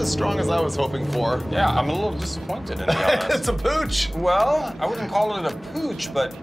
as strong as I was hoping for. Yeah, I'm a little disappointed in the it's a pooch. well, I wouldn't call it a pooch, but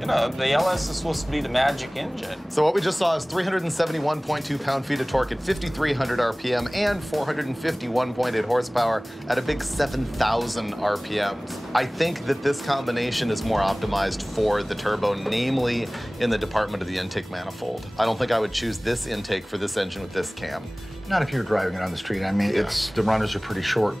you know, the LS is supposed to be the magic engine. So what we just saw is 371.2 pound-feet of torque at 5,300 RPM and 451.8 horsepower at a big 7,000 RPMs. I think that this combination is more optimized for the turbo, namely in the department of the intake manifold. I don't think I would choose this intake for this engine with this cam. Not if you're driving it on the street. I mean, it's the runners are pretty short,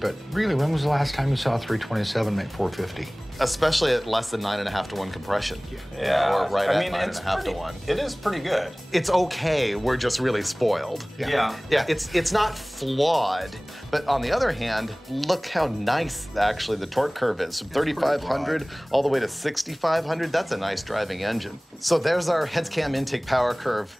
but really, when was the last time you saw a 327 make 450? Especially at less than nine and a half to one compression. Yeah, Or right I at mean, nine and it's a half to one. It is pretty good. It's okay, we're just really spoiled. Yeah. Yeah, it's it's not flawed, but on the other hand, look how nice actually the torque curve is. From 3,500 all the way to 6,500, that's a nice driving engine. So there's our heads cam intake power curve.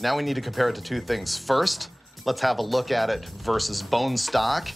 Now we need to compare it to two things. First, let's have a look at it versus bone stock.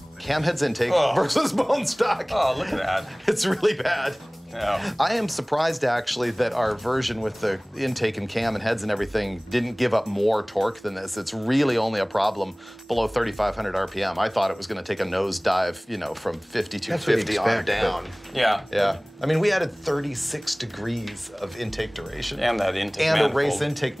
Cam heads intake Oh. versus bone stock. Oh, look at that. It's really bad. Yeah. I am surprised actually that our version with the intake and cam and heads and everything didn't give up more torque than this. It's really only a problem below 3,500 RPM. I thought it was going to take a nosedive, you know, from 5250 That's what you on expect, down. Yeah. Yeah. I mean, we added 36 degrees of intake duration. And that intake And manifold. a race intake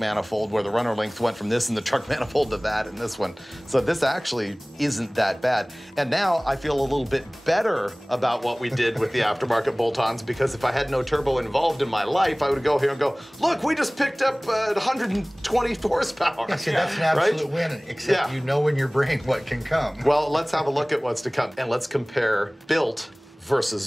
manifold where the runner length went from this in the truck manifold to that in this one. So this actually isn't that bad. And now I feel a little bit better about what we did with the aftermarket bolt-ons because if I had no turbo involved in my life, I would go here and go, look, we just picked up uh, 120 horsepower. Yeah, see, that's an Right? absolute win, except Yeah. you know in your brain what can come. Well, let's have a look at what's to come and let's compare built versus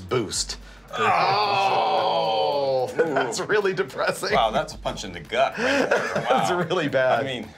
boost. Oh, that's really depressing. Wow, that's a punch in the gut right there. That's really bad. I mean,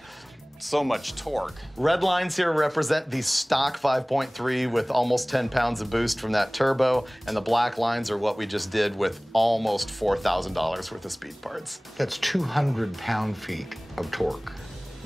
so much torque. Red lines here represent the stock 5.3 with almost 10 pounds of boost from that turbo, and the black lines are what we just did with almost $4,000 worth of speed parts. That's 200 pound feet of torque.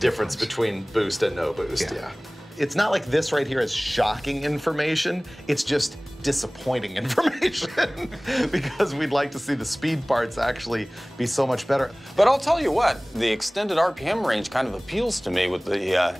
Difference between boost and no boost, yeah. Yeah. It's not like this right here is shocking information, it's just disappointing information because we'd like to see the speed parts actually be so much better. But I'll tell you what, the extended RPM range kind of appeals to me with the uh,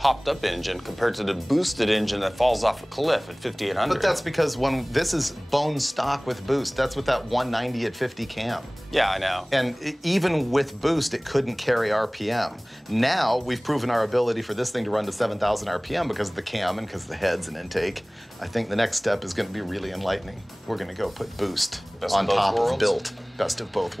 hopped up engine compared to the boosted engine that falls off a cliff at 5,800. But that's because when this is bone stock with boost, that's with that 190 at 50 cam. Yeah, I know. And even with boost, it couldn't carry RPM. Now we've proven our ability for this thing to run to 7,000 RPM because of the cam and because of the heads and intake. I think the next step is going to be really enlightening. We're going to go put boost Best on top of built. Best of both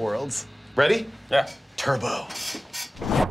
worlds. Ready? yeah. Turbo.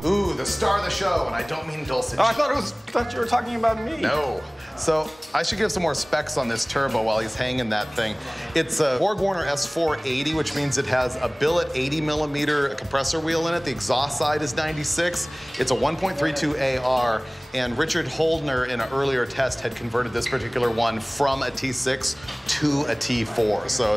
Ooh, the star of the show, and I don't mean Dulcich. Oh, I thought it was. thought you were talking about me. No. So I should give some more specs on this turbo while he's hanging that thing. It's a Borg Warner S480, which means it has a billet 80 millimeter compressor wheel in it. The exhaust side is 96. It's a 1.32 AR, and Richard Holdner in an earlier test had converted this particular one from a T6 to a T4. So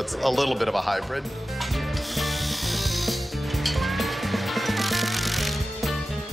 it's a little bit of a hybrid.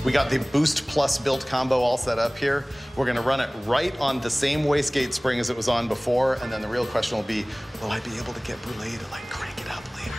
We got the Boost Plus built combo all set up here. We're gonna run it right on the same wastegate spring as it was on before, and then the real question will be, will I be able to get Brulé to like crank it up later?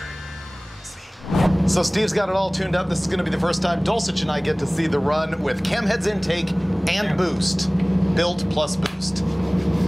See. So Steve's got it all tuned up. This is gonna be the first time Dulcich and I get to see the run with cam heads intake and boost. Built plus boost.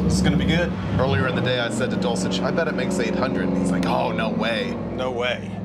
This is gonna be good. Earlier in the day, I said to Dulcich, I bet it makes 800, and he's like, oh, no way. No way.